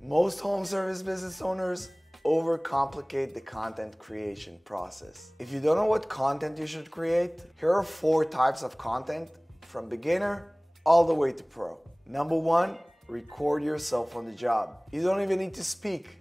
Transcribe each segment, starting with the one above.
Most home service business owners overcomplicate the content creation process. If you don't know what content you should create, here are four types of content from beginner all the way to pro. Number one, record yourself on the job. You don't even need to speak.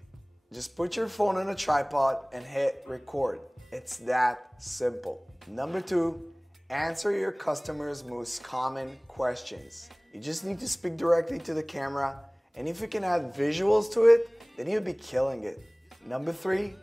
Just put your phone on a tripod and hit record. It's that simple. Number two, answer your customers' most common questions. You just need to speak directly to the camera, and if you can add visuals to it, then you'll be killing it. Number three,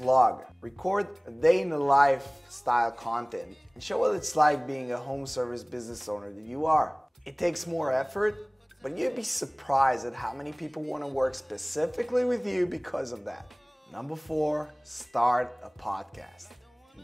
vlog. Record a day in the life style content and show what it's like being a home service business owner that you are. It takes more effort, but you'd be surprised at how many people want to work specifically with you because of that. Number four, start a podcast.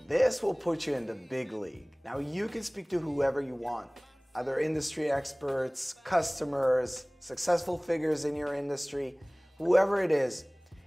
This will put you in the big league. Now you can speak to whoever you want, other industry experts, customers, successful figures in your industry, whoever it is.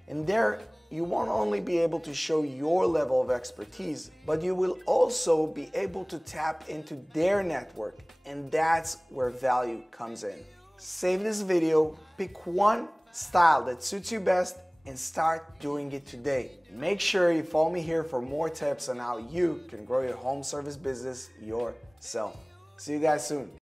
And there, you won't only be able to show your level of expertise, but you will also be able to tap into their network. And that's where value comes in. Save this video, pick one style that suits you best, and start doing it today. Make sure you follow me here for more tips on how you can grow your home service business yourself. See you guys soon.